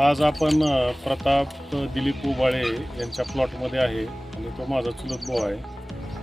आज आपण प्रताप दिलीप उबाळे यांच्या प्लॉटमध्ये आहे आणि तो माझा चुलत भाऊ आहे.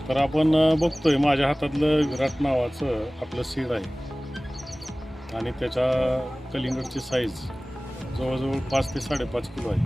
तर आपण बघतोय माझ्या हातातलं विराट नावाचं आपलं सीड आहे. आणि त्याच्या कलिंगडची साईज जवळजवळ पाच ते साडेपाच किलो आहे.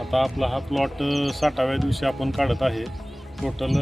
आता आपला हा प्लॉट साठाव्या दिवशी आपण काढत आहे. टोटल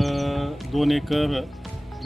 दोन एकर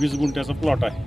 वीस गुंठ्याचा प्लॉट आहे.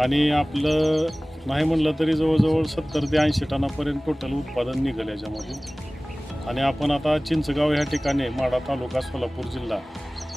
आणि आपलं नाही म्हणलं तरी जवळजवळ सत्तर ते ऐंशी टनापर्यंत टोटल उत्पादन निघालं याच्यामधून. आणि आपण आता चिंचगाव ह्या ठिकाणी माडा तालुका सोलापूर जिल्हा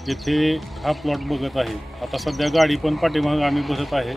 येथे हा प्लॉट बघत आहे. आता सध्या गाडी पण पाठीमागं आम्ही बघत आहे.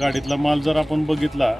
गाडीतला माल जर आपण बघितला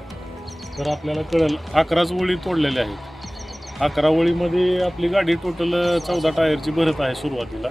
तर आपल्याला कळेल अकराच ओळी तोडलेल्या आहेत. अकरा ओळीमध्ये आपली गाडी टोटल चौदा टायरची भरत आहे सुरुवातीला.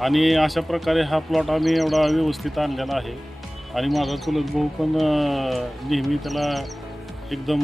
आणि अशा प्रकारे हा प्लॉट आम्ही एवढा व्यवस्थित आणलेला आहे. आणि माझा चुलत भाऊ पण नेहमी त्याला एकदम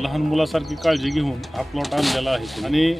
लहान मुलासारखी काळजी घेऊन हा प्लॉट आणलेला आहे आणि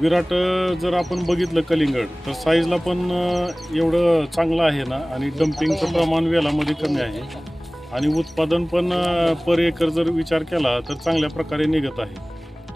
विराट जर आपण बघितलं कलिंगड तर साईजला पण एवढं चांगलं आहे ना आणि डम्पिंगचं प्रमाण वेलामध्ये कमी आहे. आणि उत्पादन पण पर एकर जर विचार केला तर चांगल्या प्रकारे निघत आहे.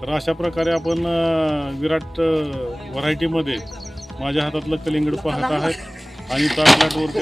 तर अशा प्रकारे आपण विराट व्हरायटीमध्ये माझ्या हातातलं कलिंगड पाहत आहात. आणि त्या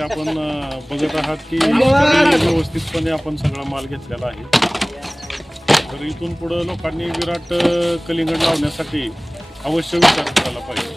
आपण अं, बघत आहात की व्यवस्थितपणे आपण सगळा माल घेतलेला आहे. तर इथून पुढं लोकांनी विराट अं, कलिंगड लावण्यासाठी अवश्य विचार करायला पाहिजे.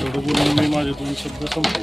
एवढं बोलून मी माझ्यातून शब्द संपतो